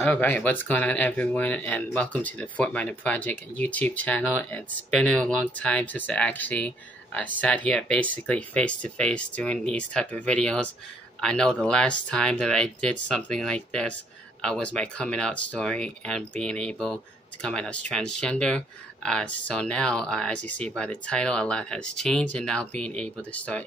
Alright, what's going on everyone and welcome to the Fort Minor Project YouTube channel. It's been a long time since I actually uh, sat here basically face to face doing these type of videos. I know the last time that I did something like this uh, was my coming out story and being able to come out as transgender. Uh, so now, uh, as you see by the title, a lot has changed and now being able to start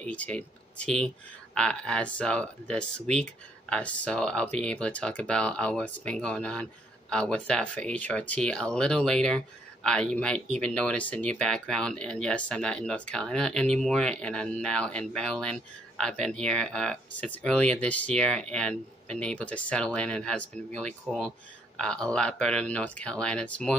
HRT uh, as of this week. Uh, so I'll be able to talk about uh, what's been going on uh, with that for HRT a little later. Uh, you might even notice a new background. And yes, I'm not in North Carolina anymore, and I'm now in Maryland. I've been here uh, since earlier this year and been able to settle in, and has been really cool. Uh, a lot better than North Carolina. It's more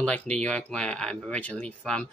like New York, where I'm originally from.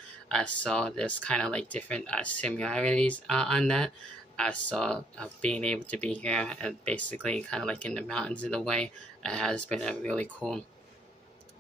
So there's kind of like different similarities on that. I saw of being able to be here and basically kind of like in the mountains in a way uh, has been a really cool.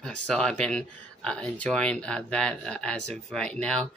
Uh, so I've been uh, enjoying uh, that uh, as of right now.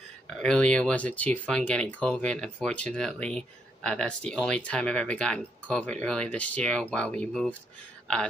earlier wasn't too fun getting COVID. Unfortunately, that's the only time I've ever gotten COVID early this year while we moved.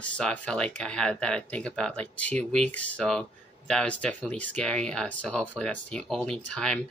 so I felt like I had that I think about like two weeks. So that was definitely scary. so hopefully that's the only time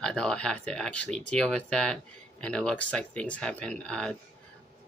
that I'll have to actually deal with that and it looks like things have been uh,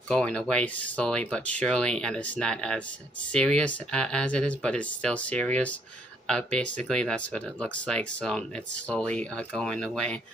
going away slowly but surely, and it's not as serious as it is, but it's still serious. Uh, basically, that's what it looks like. So it's slowly uh, going away,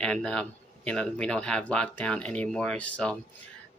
and um, you know we don't have lockdown anymore. So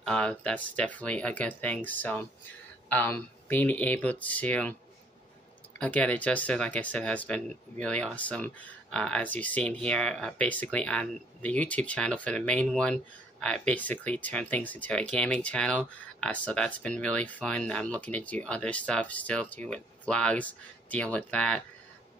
uh, that's definitely a good thing. So um, being able to uh, get adjusted, like I said, has been really awesome uh, as you've seen here, uh, basically on the YouTube channel for the main one, I basically turned things into a gaming channel. Uh, so that's been really fun. I'm looking to do other stuff, still do with vlogs, deal with that.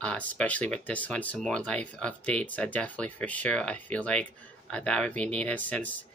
Uh, especially with this one, some more life updates. Uh, definitely for sure, I feel like uh, that would be needed since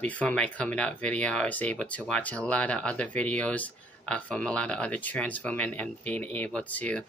before my coming out video, I was able to watch a lot of other videos from a lot of other trans women and being able to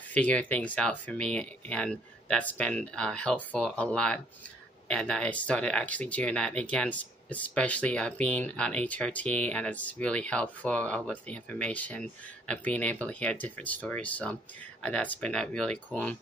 figure things out for me and that's been uh, helpful a lot. And I started actually doing that again, especially uh, being on HRT, and it's really helpful uh, with the information of being able to hear different stories. So uh, that's been uh, really cool.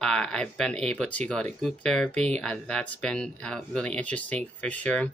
Uh, I've been able to go to group therapy. that's been really interesting for sure.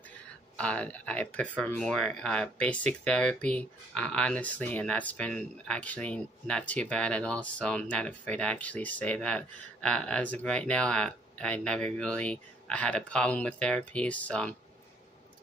Uh, I prefer more uh, basic therapy, uh, honestly, and that's been actually not too bad at all. So I'm not afraid to actually say that. Uh, as of right now, I, I never really I had a problem with therapy, so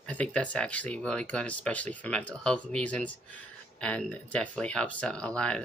I think that's actually really good, especially for mental health reasons, and definitely helps out a lot.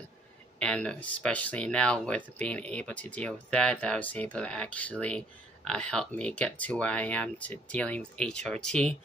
And especially now with being able to deal with that, that I was able to actually uh, help me get to where I am to dealing with HRT.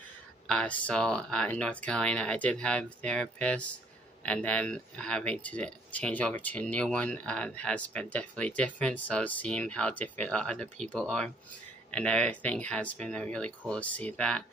Uh, so uh, in North Carolina, I did have therapists, and then having to change over to a new one uh, has been definitely different. So seeing how different uh, other people are, and everything has been really cool to see that.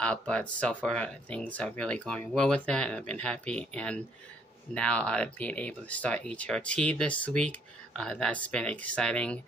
Uh, but so far, things are really going well with that, and I've been happy. And now uh, being able to start HRT this week, that's been exciting.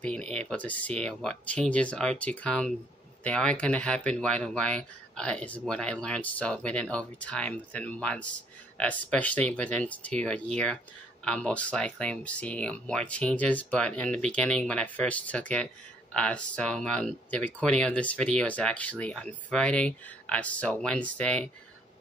being able to see what changes are to come they aren't going to happen right away, uh, is what I learned. So within over time, within months, especially within to a year, uh, most likely I'm seeing more changes. But in the beginning, when I first took it, uh, so um, the recording of this video is actually on Friday. Uh, so Wednesday,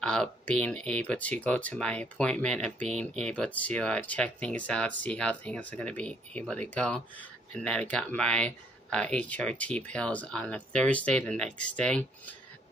uh, being able to go to my appointment and being able to uh, check things out, see how things are going to be able to go. And then I got my uh, HRT pills on a Thursday the next day,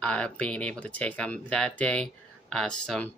uh, being able to take them that day. Uh, so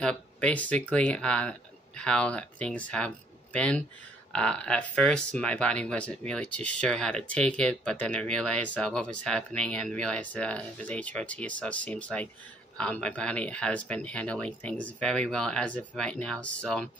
uh, basically uh, how things have been. Uh, at first, my body wasn't really too sure how to take it, but then I realized uh, what was happening and realized uh, it was HRT. So it seems like um, my body has been handling things very well as of right now. So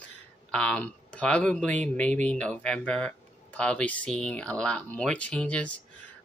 um, probably maybe November probably seeing a lot more changes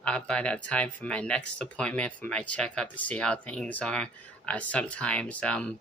uh, by that time for my next appointment for my checkup to see how things are. Uh, sometimes, um,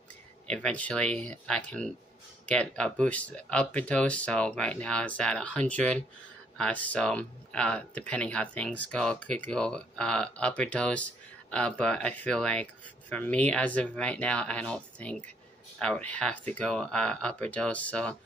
eventually, I can get a boost upper dose. So right now it's at 100. Uh, so uh, depending how things go, could go uh, upper dose. Uh, but I feel like for me, as of right now, I don't think I would have to go uh, upper dose. So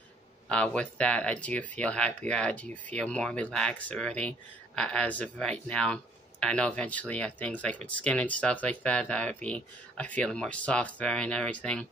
uh, with that, I do feel happier. I do feel more relaxed already uh, as of right now. I know eventually uh, things like with skin and stuff like that, that would be, I feel more softer and everything.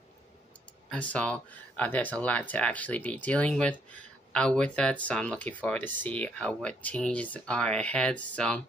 So uh, there's a lot to actually be dealing with uh, with that. So I'm looking forward to see uh, what changes are ahead. So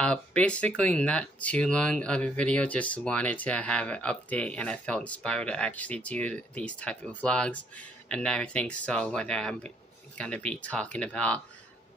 uh, basically not too long of a video, just wanted to have an update and I felt inspired to actually do these type of vlogs and everything. So whether I'm going to be talking about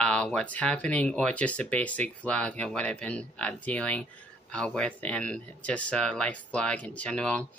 uh, what's happening or just a basic vlog and what I've been uh, dealing uh, with and just a life vlog in general.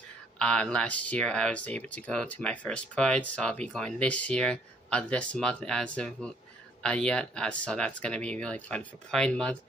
Uh, last year I was able to go to my first Pride, so I'll be going this year, uh, this month as of uh, yet. so that's going to be really fun for Pride Month.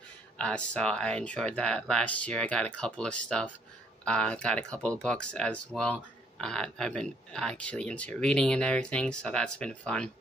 So I enjoyed that last year. I got a couple of stuff, got a couple of books as well. I've been actually into reading and everything, so that's been fun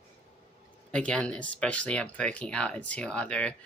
again, especially I'm breaking out into other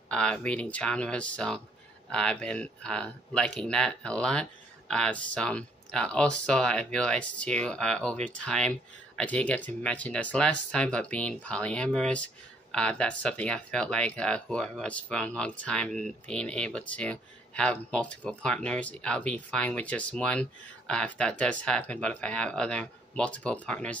uh, reading genres. So I've been uh, liking that a lot. Uh, so uh, also, I realized too uh, over time, I didn't get to mention this last time, but being polyamorous, uh, that's something I felt like who I was for a long time, and being able to have multiple partners. I'll be fine with just one if that does happen, but if I have other multiple partners,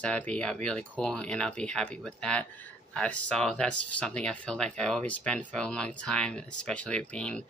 that'd be really cool, and I'll be happy with that. I saw that's something I feel like I always been for a long time, especially being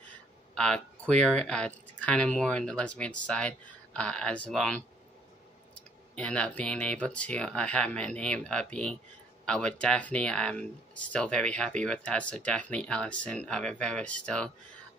uh, queer, uh, kind of more on the lesbian side uh, as well. And uh, being able to uh, have my name uh, be uh, with Daphne, I'm still very happy with that. So Daphne Allison uh, Rivera still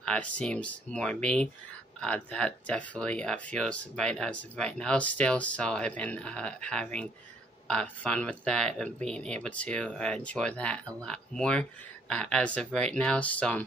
uh, seems more me. Uh, that definitely uh, feels right as of right now still. So I've been uh, having uh, fun with that and being able to uh, enjoy that a lot more uh, as of right now. So,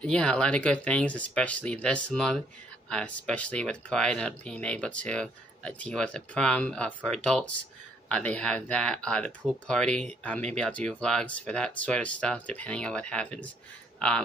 yeah, a lot of good things, especially this month, uh, especially with Pride and being able to uh, deal with the prom uh, for adults. They have that, the pool party. maybe I'll do vlogs for that sort of stuff, depending on what happens,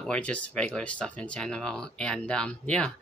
or just regular stuff in general. And um, yeah,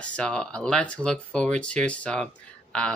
so a lot to look forward to. So,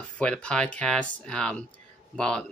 for the podcast, um, well,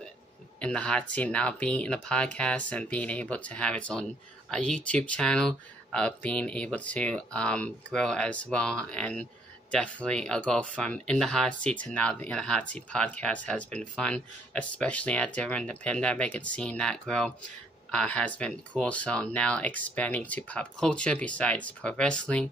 in the hot seat now, being in the podcast and being able to have its own uh, YouTube channel, uh, being able to um, grow as well, and definitely a go from in the hot seat to now the in the hot seat podcast has been fun, especially at during the pandemic and seeing that grow. Uh, has been cool. So now expanding to pop culture besides pro wrestling,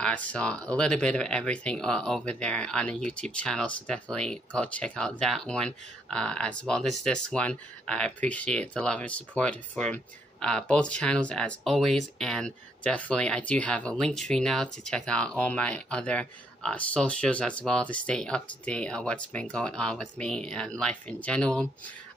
I saw a little bit of everything uh, over there on the YouTube channel, so definitely go check out that one uh, as well as this one. I appreciate the love and support for uh, both channels as always, and definitely I do have a link tree now to check out all my other uh, socials as well to stay up to date on what's been going on with me and life in general.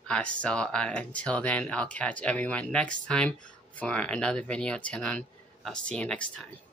Uh, so uh, until then, I'll catch everyone next time for another video. Till then, I'll see you next time.